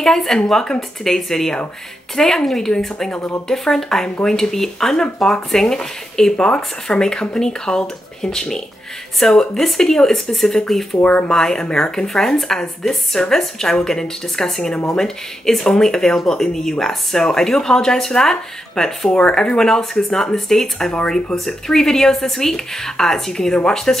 Hey guys and welcome to today's video. Today I'm going to be doing something a little different. I'm going to be unboxing a box from a company called Pinch Me. So this video is specifically for my American friends as this service, which I will get into discussing in a moment, is only available in the US. So I do apologize for that, but for everyone else who's not in the States, I've already posted three videos this week. Uh, so you can either watch this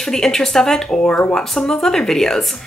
for the interest of it or watch some of those other videos.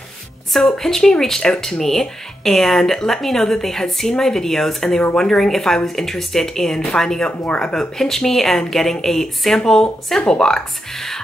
So Pinch Me reached out to me and let me know that they had seen my videos and they were wondering if I was interested in finding out more about Pinch Me and getting a sample sample box.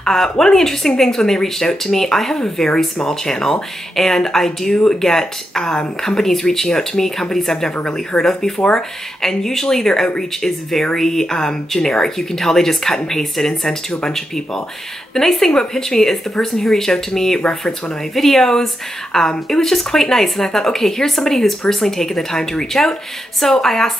Uh, one of the interesting things when they reached out to me, I have a very small channel and I do get um, companies reaching out to me, companies I've never really heard of before, and usually their outreach is very um, generic. You can tell they just cut and pasted and sent it to a bunch of people. The nice thing about Pinch Me is the person who reached out to me referenced one of my videos, um, it was just quite nice. And I thought, okay, here's somebody who's personally taken the time to reach out. So I asked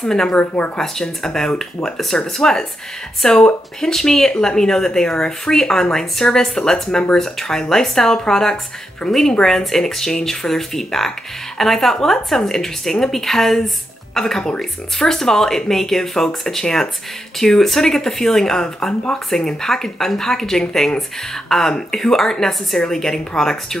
them a number of more questions about what the service was. So Pinch Me let me know that they are a free online service that lets members try lifestyle products from leading brands in exchange for their feedback. And I thought, well, that sounds interesting because of a couple reasons. First of all, it may give folks a chance to sort of get the feeling of unboxing and unpackaging things um, who aren't necessarily getting products to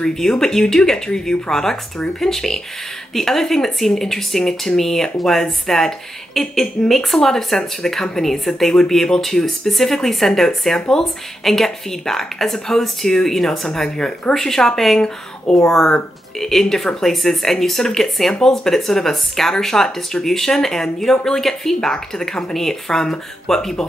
review, but you do get to review products through Pinch Me. The other thing that seemed interesting to me was that it, it makes a lot of sense for the companies that they would be able to specifically send out samples and get feedback as opposed to, you know, sometimes you're at grocery shopping or in different places and you sort of get samples, but it's sort of a scattershot distribution and you don't really get feedback to the company from what people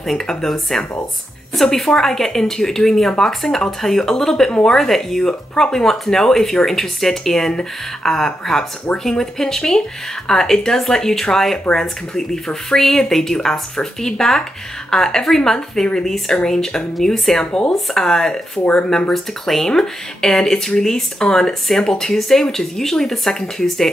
think of those samples. So before I get into doing the unboxing, I'll tell you a little bit more that you probably want to know if you're interested in uh, perhaps working with Pinch Me. Uh, it does let you try brands completely for free. They do ask for feedback. Uh, every month they release a range of new samples uh, for members to claim and it's released on Sample Tuesday, which is usually the second Tuesday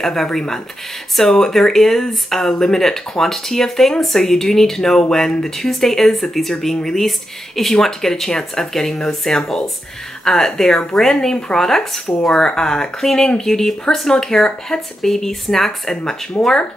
of every month. So there is a limited quantity of things, so you do need to know when the Tuesday is that these are being released if you want to get a chance of getting those samples. Uh, they are brand name products for uh, cleaning, beauty, personal care, pets, baby, snacks, and much more.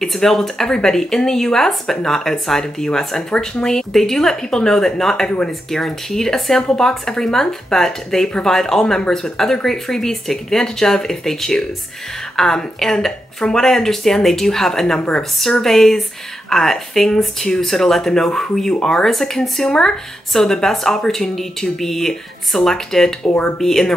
It's available to everybody in the US, but not outside of the US, unfortunately. They do let people know that not everyone is guaranteed a sample box every month, but they provide all members with other great freebies to take advantage of if they choose. Um, and from what I understand, they do have a number of surveys, uh, things to sort of let them know who you are as a consumer. So the best opportunity to be selected or be in the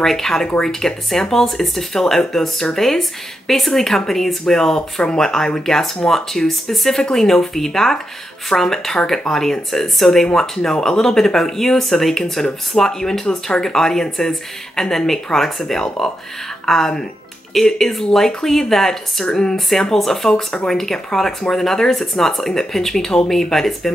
right category to get the samples is to fill out those surveys. Basically, companies will, from what I would guess, want to specifically know feedback from target audiences. So they want to know a little bit about you so they can sort of slot you into those target audiences and then make products available. Um, it is likely that certain samples of folks are going to get products more than others. It's not something that Pinch Me told me, but it's been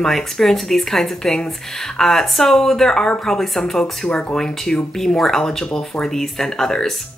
my experience with these kinds of things. Uh, so there are probably some folks who are going to be more eligible for these than others.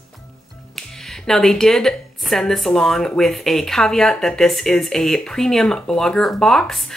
Now they did send this along with a caveat that this is a premium blogger box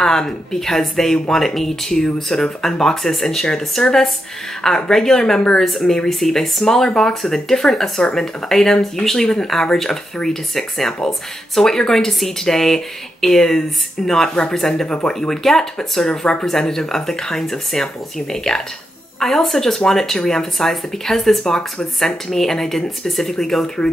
um, because they wanted me to sort of unbox this and share the service. Uh, regular members may receive a smaller box with a different assortment of items, usually with an average of three to six samples. So what you're going to see today is not representative of what you would get, but sort of representative of the kinds of samples you may get. I also just wanted to reemphasize that because this box was sent to me and I didn't specifically go through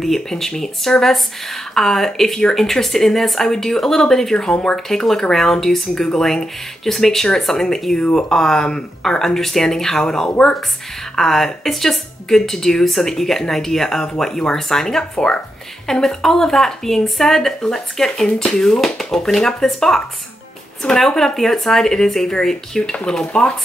the Pinch Me service, uh, if you're interested in this, I would do a little bit of your homework, take a look around, do some Googling, just make sure it's something that you um, are understanding how it all works. Uh, it's just good to do so that you get an idea of what you are signing up for. And with all of that being said, let's get into opening up this box. So when I open up the outside, it is a very cute little box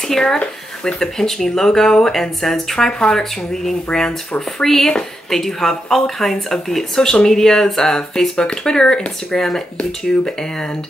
here with the Pinch Me logo and says try products from leading brands for free. They do have all kinds of the social medias, uh, Facebook, Twitter, Instagram, YouTube, and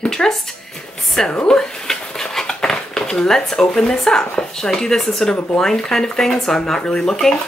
Pinterest. So let's open this up. Should I do this as sort of a blind kind of thing so I'm not really looking?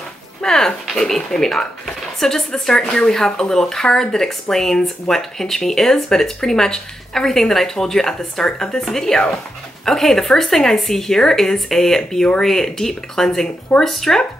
Eh, maybe, maybe not. So just at the start here, we have a little card that explains what Pinch Me is, but it's pretty much everything that I told you at the start of this video. Okay, the first thing I see here is a Biore Deep Cleansing Pore Strip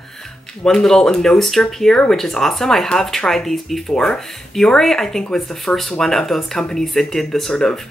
one little nose strip here, which is awesome. I have tried these before. Biore, I think, was the first one of those companies that did the sort of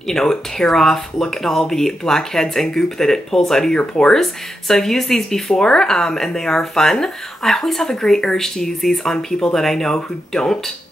you know, tear off, look at all the blackheads and goop that it pulls out of your pores. So I've used these before um, and they are fun. I always have a great urge to use these on people that I know who don't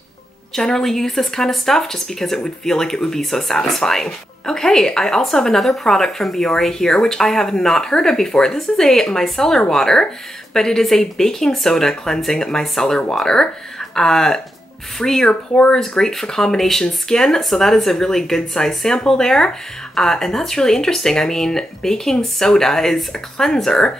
generally use this kind of stuff just because it would feel like it would be so satisfying. Okay, I also have another product from Biore here, which I have not heard of before. This is a micellar water, but it is a baking soda cleansing micellar water. Uh, free your pores, great for combination skin. So that is a really good size sample there. Uh, and that's really interesting. I mean, baking soda is a cleanser.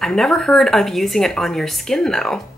I've never heard of using it on your skin though.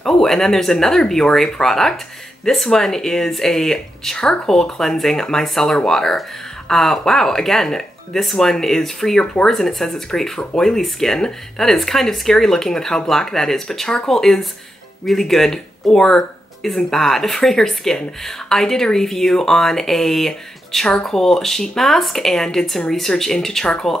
Oh, and then there's another Biore product. This one is a charcoal cleansing micellar water. Uh, wow, again, this one is free your pores and it says it's great for oily skin. That is kind of scary looking with how black that is, but charcoal is really good or isn't bad for your skin. I did a review on a charcoal sheet mask and did some research into charcoal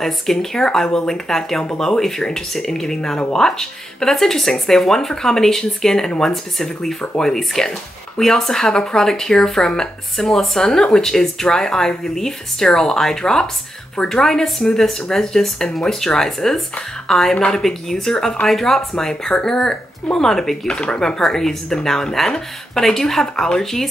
as skincare. I will link that down below if you're interested in giving that a watch. But that's interesting. So they have one for combination skin and one specifically for oily skin. We also have a product here from Similasan, which is Dry Eye Relief Sterile Eye Drops for dryness, smoothness, redness, and moisturizes. I am not a big user of eye drops. My partner, well, not a big user, but my partner uses them now and then. But I do have allergies,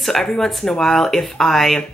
so every once in a while, if I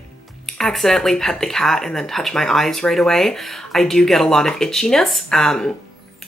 accidentally pet the cat and then touch my eyes right away, I do get a lot of itchiness. Um,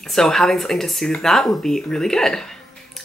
so having something to soothe that would be really good.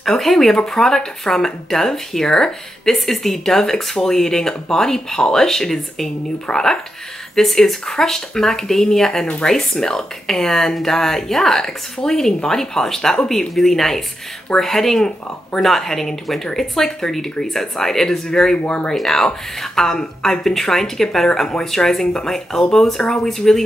Okay, we have a product from Dove here. This is the Dove Exfoliating Body Polish. It is a new product. This is crushed macadamia and rice milk. And uh, yeah, exfoliating body polish, that would be really nice. We're heading, well, we're not heading into winter. It's like 30 degrees outside. It is very warm right now. Um, I've been trying to get better at moisturizing, but my elbows are always really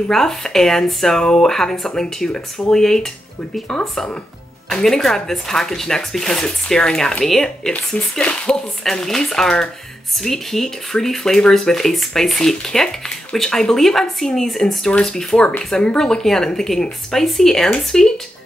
rough. And so having something to exfoliate would be awesome. I'm gonna grab this package next because it's staring at me. It's some Skittles and these are sweet heat fruity flavors with a spicy kick, which I believe I've seen these in stores before because I remember looking at it and thinking spicy and sweet?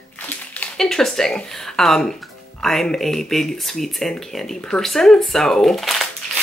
Interesting. Um, I'm a big sweets and candy person, so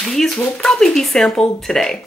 these will probably be sampled today.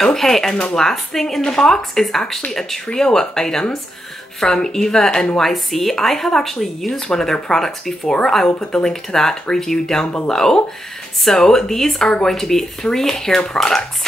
Okay, and the last thing in the box is actually a trio of items from Eva NYC. I have actually used one of their products before. I will put the link to that review down below. So these are going to be three hair products.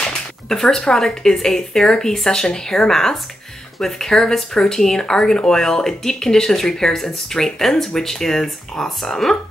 The first product is a therapy session hair mask with Keravis protein, argan oil. It deep conditions, repairs, and strengthens, which is awesome.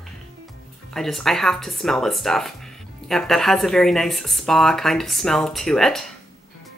I just, I have to smell this stuff. Yep, that has a very nice spa kind of smell to it.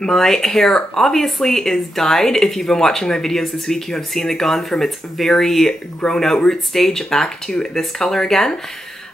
My hair obviously is dyed. If you've been watching my videos this week, you have seen it gone from its very grown out root stage back to this color again.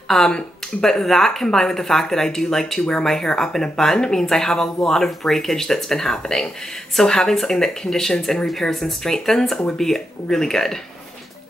Um, but that combined with the fact that I do like to wear my hair up in a bun means I have a lot of breakage that's been happening. So having something that conditions and repairs and strengthens would be really good.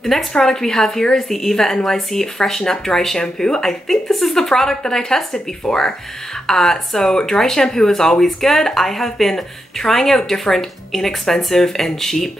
The next product we have here is the Eva NYC Freshen Up Dry Shampoo. I think this is the product that I tested before. Uh, so dry shampoo is always good. I have been trying out different inexpensive and cheap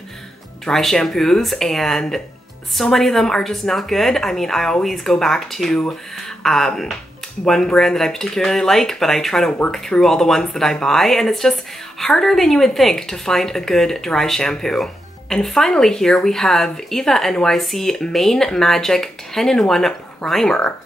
dry shampoos and so many of them are just not good. I mean, I always go back to um, one brand that I particularly like, but I try to work through all the ones that I buy and it's just harder than you would think to find a good dry shampoo. And finally here we have Eva NYC Mane Magic 10-in-1 Primer.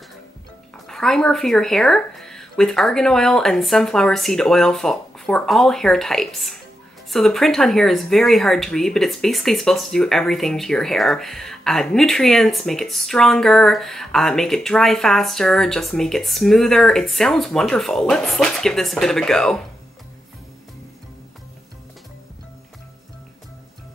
A primer for your hair with argan oil and sunflower seed oil for, for all hair types. So the print on here is very hard to read, but it's basically supposed to do everything to your hair. Add nutrients, make it stronger, uh, make it dry faster, just make it smoother. It sounds wonderful. Let's, let's give this a bit of a go.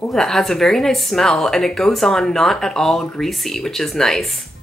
Oh, that has a very nice smell and it goes on not at all greasy, which is nice.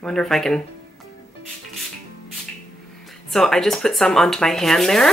I wonder if I can... So I just put some onto my hand there.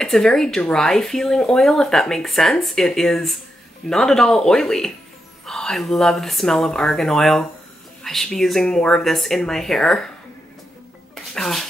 It's a very dry feeling oil, if that makes sense. It is not at all oily. Oh, I love the smell of argan oil. I should be using more of this in my hair. Uh,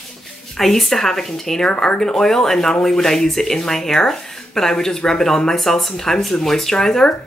I used to have a container of argan oil and not only would I use it in my hair, but I would just rub it on myself sometimes a moisturizer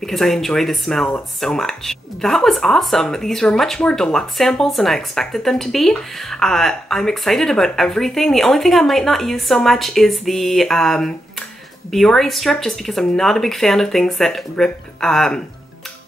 because I enjoy the smell so much. That was awesome. These were much more deluxe samples than I expected them to be. Uh, I'm excited about everything. The only thing I might not use so much is the um, Biore strip just because I'm not a big fan of things that rip um,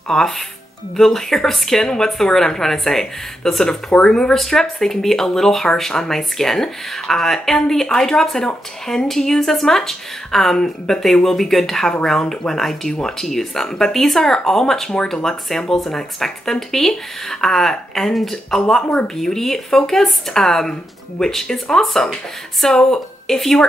off the layer of skin, what's the word I'm trying to say? Those sort of pore remover strips, they can be a little harsh on my skin. Uh, and the eye drops I don't tend to use as much, um, but they will be good to have around when I do want to use them. But these are all much more deluxe samples than I expected them to be, uh, and a lot more beauty focused, um, which is awesome. So if you are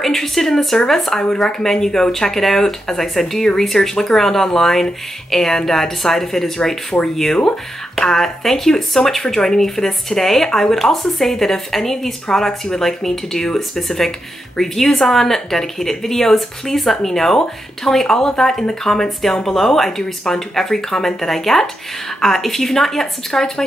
interested in the service, I would recommend you go check it out. As I said, do your research, look around online, and uh, decide if it is right for you. Uh, thank you so much for joining me for this today. I would also say that if any of these products you would like me to do specific reviews on, dedicated videos, please let me know. Tell me all of that in the comments down below. I do respond to every comment that I get. Uh, if you've not yet subscribed to my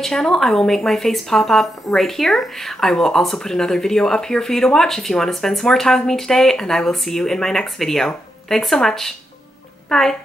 channel, I will make my face pop up right here. I will also put another video up here for you to watch if you want to spend some more time with me today, and I will see you in my next video. Thanks so much. Bye.